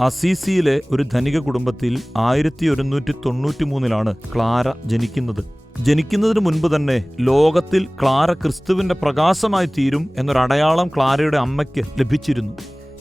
അസീസിയിലെ ഒരു ധനിക കുടുംബത്തിൽ ആയിരത്തി ഒരുന്നൂറ്റി തൊണ്ണൂറ്റി മൂന്നിലാണ് ക്ലാര ജനിക്കുന്നത്. ജനിക്കുന്നതിന് മുൻപ് തന്നെ ലോകത്തിൽ ക്ലാര ക്രിസ്തുവിന്റെ പ്രകാശമായി തീരും എന്നൊരടയാളം ക്ലാരയുടെ അമ്മയ്ക്ക് ലഭിച്ചിരുന്നു.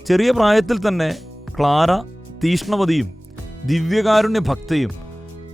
ചെറിയ പ്രായത്തിൽ തന്നെ ക്ലാര തീഷ്ണവതിയും ദിവ്യകാരുണ്യ ഭക്തയും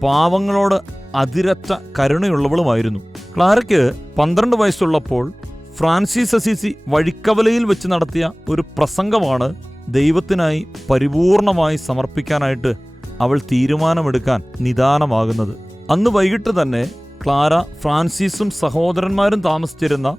പാവങ്ങളോട് അതിരറ്റ കരുണയുള്ളവളുമായിരുന്നു. ക്ലാരയ്ക്ക് പന്ത്രണ്ട് വയസ്സുള്ളപ്പോൾ ഫ്രാൻസിസ് അസീസി വഴിക്കവലയിൽ വെച്ച് നടത്തിയ ഒരു പ്രസംഗമാണ് ദൈവത്തിനായി പരിപൂർണമായി സമർപ്പിക്കാനായിട്ട് അവൾ തീരുമാനമെടുക്കാൻ നിദാനമാകുന്നത്. അന്ന് വൈകിട്ട് തന്നെ ക്ലാര ഫ്രാൻസിസും സഹോദരന്മാരും താമസിച്ചിരുന്ന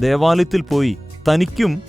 ദേവാലയത്തിൽ പോയി തനിക്കും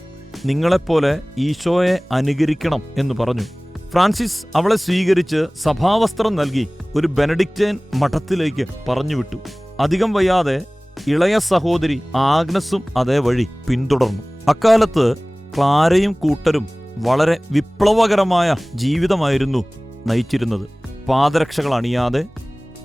നിങ്ങളെപ്പോലെ ഈശോയെ അനുകരിക്കണം എന്ന് പറഞ്ഞു. ഫ്രാൻസിസ് അവളെ സ്വീകരിച്ച് സഭാവസ്ത്രം നൽകി ഒരു ബെനഡിക്റ്റേൻ മഠത്തിലേക്ക് പറഞ്ഞുവിട്ടു. അധികം വയ്യാതെ ഇളയ സഹോദരി ആഗ്നസും അതേ വഴി പിന്തുടർന്നു. അക്കാലത്ത് ക്ലാരയും കൂട്ടരും വളരെ വിപ്ലവകരമായ ജീവിതമായിരുന്നു നയിച്ചിരുന്നത്. പാദരക്ഷകൾ അണിയാതെ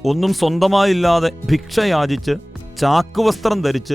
ഒന്നും സ്വന്തമായില്ലാതെ ഭിക്ഷ യാചിച്ച് ചാക്കുവസ്ത്രം ധരിച്ച്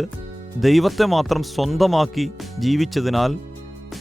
ദൈവത്തെ മാത്രം സ്വന്തമാക്കി ജീവിച്ചതിനാൽ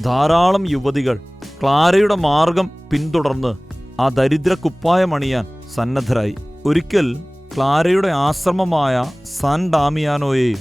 ധാരാളം യുവതികൾ ക്ലാരയുടെ മാർഗം പിന്തുടർന്ന് ആ ദരിദ്ര കുപ്പായമണിയാൻ സന്നദ്ധരായി. ഒരിക്കൽ ക്ലാരയുടെ ആശ്രമമായ സാൻ ഡാമിയാനോയെയും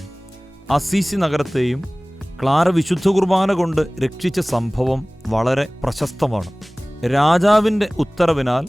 അസീസി നഗരത്തെയും ക്ലാര വിശുദ്ധ കുർബാന കൊണ്ട് രക്ഷിച്ച സംഭവം വളരെ പ്രശസ്തമാണ്. രാജാവിന്റെ ഉത്തരവിനാൽ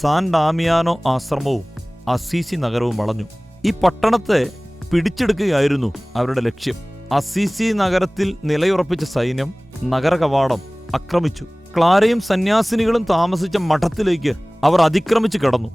സാൻ ഡാമിയാനോ ആശ്രമവും അസീസി നഗരവും വളഞ്ഞു. ഈ പട്ടണത്തെ പിടിച്ചെടുക്കുകയായിരുന്നു അവരുടെ ലക്ഷ്യം. അസീസി നഗരത്തിൽ നിലയുറപ്പിച്ച സൈന്യം നഗര കവാടം ആക്രമിച്ചു. ക്ലാരയും സന്യാസിനികളും താമസിച്ച മഠത്തിലേക്ക് അവർ അതിക്രമിച്ചു കടന്നു.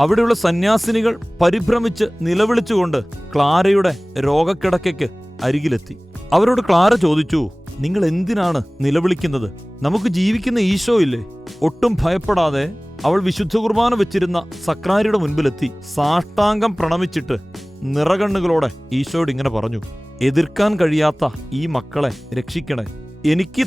അവിടെയുള്ള സന്യാസിനികൾ പരിഭ്രമിച്ച് നിലവിളിച്ചുകൊണ്ട് ക്ലാരയുടെ രോഗക്കിടക്കയ്ക്ക് അരികിലെത്തി. അവരോട് ക്ലാര ചോദിച്ചു നിങ്ങൾ എന്തിനാണ് നിലവിളിക്കുന്നത്? നമുക്ക് ജീവിക്കുന്ന ഈശോ ഇല്ലേ? ഒട്ടും ഭയപ്പെടാതെ അവൾ വിശുദ്ധ കുർബാന വെച്ചിരുന്ന സക്രാരിയുടെ മുൻപിലെത്തി സാഷ്ടാംഗം പ്രണമിച്ചിട്ട് നിറകണ്ണുകളോടെ ഈശോയോട് ഇങ്ങനെ പറഞ്ഞു എതിർക്കാൻ കഴിയാത്ത ഈ മക്കളെ രക്ഷിക്കണേ. എനിക്ക്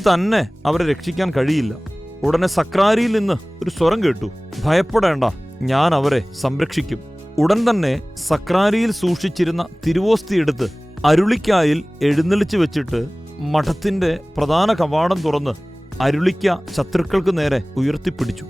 തന്നെ അവരെ രക്ഷിക്കാൻ കഴിയില്ല. ഉടനെ സക്രാരിയിൽ നിന്ന് ഒരു സ്വരം കേട്ടു ഭയപ്പെടേണ്ട ഞാൻ അവരെ സംരക്ഷിക്കും. ഉടൻ തന്നെ സക്രാരിയിൽ സൂക്ഷിച്ചിരുന്ന തിരുവോസ്തി എടുത്ത് അരുളിക്കായിൽ എഴുന്നള്ളിച്ചു വെച്ചിട്ട് മഠത്തിന്റെ പ്രധാന കവാടം തുറന്ന് അരുളിക്ക ശത്രുക്കൾക്ക് നേരെ ഉയർത്തിപ്പിടിച്ചു.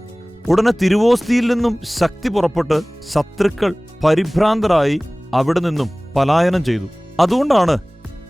ഉടനെ തിരുവോസ്തിയിൽ നിന്നും ശക്തി പുറപ്പെട്ട് ശത്രുക്കൾ പരിഭ്രാന്തരായി അവിടെ നിന്നും പലായനം ചെയ്തു. അതുകൊണ്ടാണ്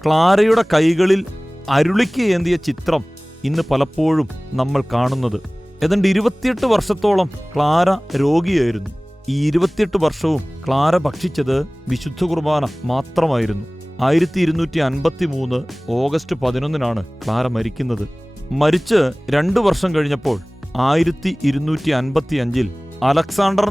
ക്ലാരയുടെ കൈകളിൽ അരുളിക്ക് ഏന്തിയ ചിത്രം ഇന്ന് പലപ്പോഴും നമ്മൾ കാണുന്നത്. ഏതാണ്ട് ഇരുപത്തിയെട്ട് വർഷത്തോളം ക്ലാര രോഗിയായിരുന്നു. ഈ ഇരുപത്തിയെട്ട് വർഷവും ക്ലാര ഭക്ഷിച്ചത് വിശുദ്ധ കുർബാന മാത്രമായിരുന്നു. ആയിരത്തി ഇരുന്നൂറ്റി അൻപത്തി മൂന്ന് ഓഗസ്റ്റ് പതിനൊന്നിനാണ് ക്ലാര മരിക്കുന്നത്. മരിച്ച് രണ്ടു വർഷം കഴിഞ്ഞപ്പോൾ ആയിരത്തി ഇരുന്നൂറ്റി അൻപത്തി അഞ്ചിൽ അലക്സാണ്ടർ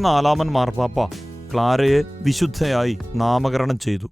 നാലാമൻ മാർപ്പാപ്പ ക്ലാരയെ വിശുദ്ധയായി നാമകരണം ചെയ്തു.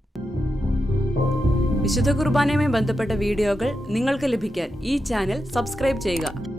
വിശുദ്ധ കുർബാനയുമായി ബന്ധപ്പെട്ട വീഡിയോകൾ നിങ്ങൾക്ക് ലഭിക്കാൻ ഈ ചാനൽ സബ്സ്ക്രൈബ് ചെയ്യുക.